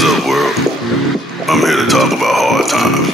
What's up, world? I'm here to talk about hard times.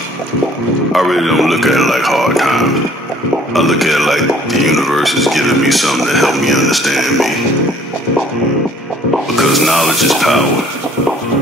I really don't look at it like hard times. I look at it like the universe is giving me something to help me understand me. Because knowledge is power,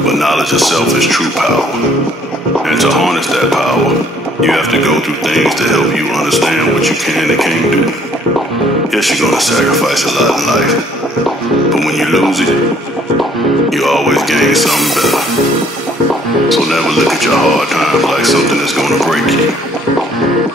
but knowledge itself is true power. And to harness that power, you have to go through things to help you understand what you can and can't do. Yes, you're gonna sacrifice a lot in life, but when you lose it, you always gain something better. So never look at your hard times like something that's gonna break you.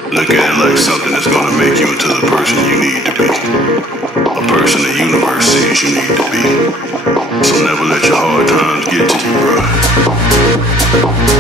Look at it like something that's gonna make you into the person you need to be. A person the universe sees you need to be. So never let your hard times get to you, bro.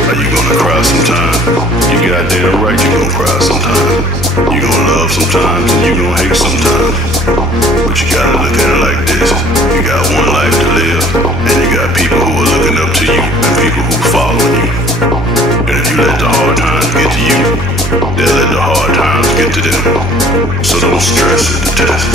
Are you gonna cry sometimes? You goddamn right you gonna cry sometime. You gonna love sometimes and you gonna hate sometimes. But you gotta look at it like this. You got one life to live, and you got people who are looking up to you and people who you. And if you let the hard times get to you, they'll let the hard times get to them. So don't stress it test.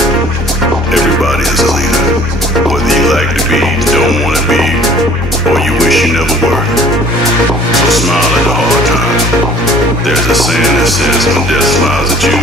Everybody is a leader. Whether you like to be, don't want to be, or you wish you never were. So smile at the hard times. There's a saying that says when death smiles at you,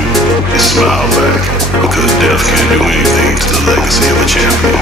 you smile back. Cause death can't do anything to the legacy of a champion.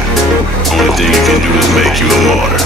Only thing it can do is make you a martyr.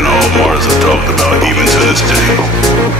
And all martyrs are talked about even to this day.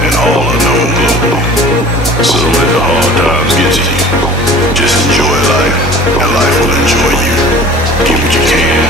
And all are known globally. So don't let the hard times get to you. Just enjoy life, and life will enjoy you. Give what you can,